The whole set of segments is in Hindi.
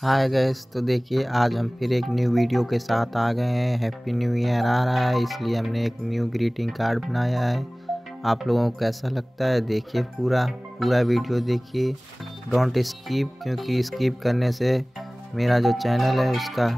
हाय गैस तो देखिए, आज हम फिर एक न्यू वीडियो के साथ आ गए हैं। हैप्पी न्यू ईयर आ रहा है, इसलिए हमने एक न्यू ग्रीटिंग कार्ड बनाया है। आप लोगों को कैसा लगता है? देखिए पूरा पूरा वीडियो देखिए। डोंट स्कीप क्योंकि स्कीप करने से मेरा जो चैनल है, उसका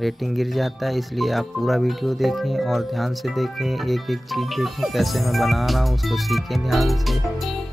रेटिंग गिर जाता है। इसलिए आप पूरा वीडियो देखें और ध्यान से देखें एक एक चीज़ देखें, कैसे मैं बना रहा हूँ, उसको सीखें ध्यान से।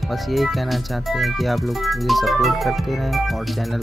बस यही कहना चाहते हैं कि आप लोग मुझे सपोर्ट करते रहें और चैनल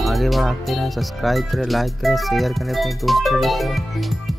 आगे बढ़ाते रहें सब्सक्राइब करें लाइक करें शेयर करें अपने दोस्तों के साथ।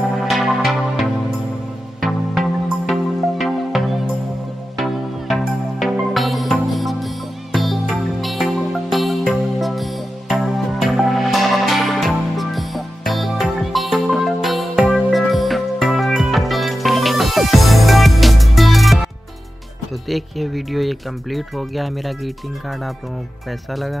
तो देखिए वीडियो ये कंप्लीट हो गया है मेरा ग्रीटिंग कार्ड आप लोगों को कैसा लगा।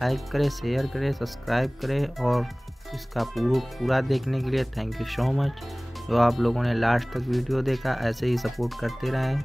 लाइक करें शेयर करें सब्सक्राइब करें और इसका पूरा पूरा देखने के लिए थैंक यू सो मच जो आप लोगों ने लास्ट तक वीडियो देखा, ऐसे ही सपोर्ट करते रहें।